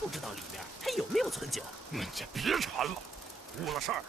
不知道里面还有没有存酒。你这别馋了，误了事儿，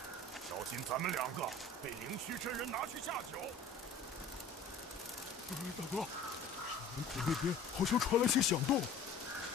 小心咱们两个被灵虚真人拿去下酒。大哥，门口那边好像传来些响动。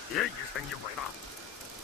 别疑神疑鬼的，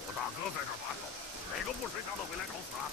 我大哥在这把守，哪个不识相的会来找死啊？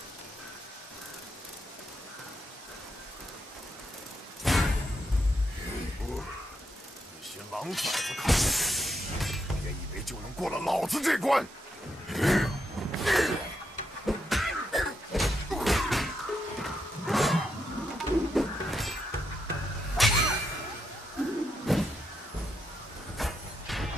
那些狼崽子看别以为就能过了老子这关。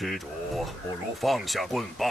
施主，不如放下棍棒，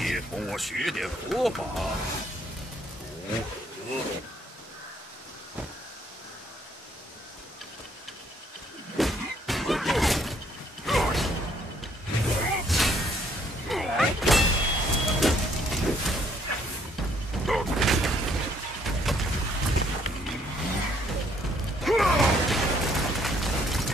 也同我学点佛法，如何？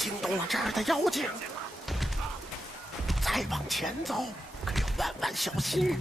惊动了这儿的妖精，再往前走可要万万小心。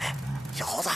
哎，小猴子，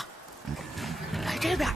来这边。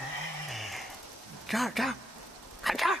哎，这儿这儿，看这儿。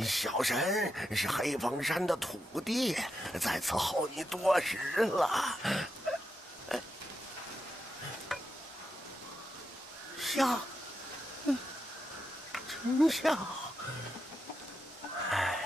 小神是黑风山的土地，在此候你多时了。笑，真笑。哎，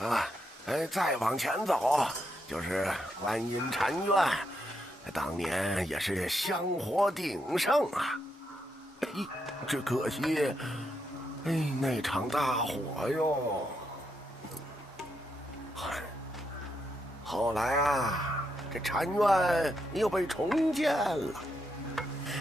啊，哎，再往前走就是观音禅院，当年也是香火鼎盛啊。哎，只可惜。哎，那场大火哟！嗨，后来啊，这禅院又被重建了。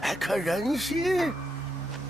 哎，可人心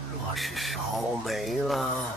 若是烧没了，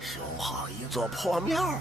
修好一座破庙，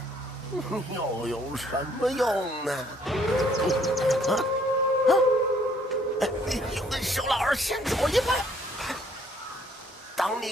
又有什么用呢？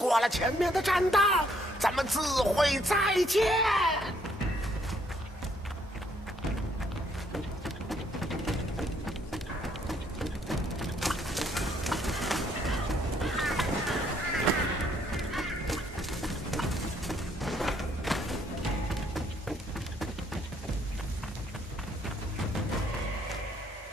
过了前面的栈道，咱们自会再见。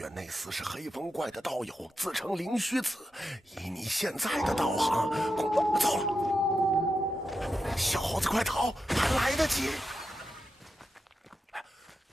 院内死是黑风怪的道友，自称灵虚子。以你现在的道行，恐走了。小猴子，快逃，还来得及。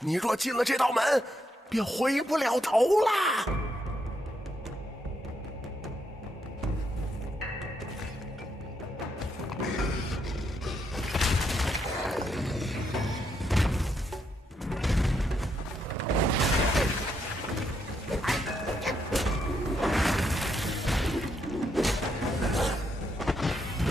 你若进了这道门，便回不了头了。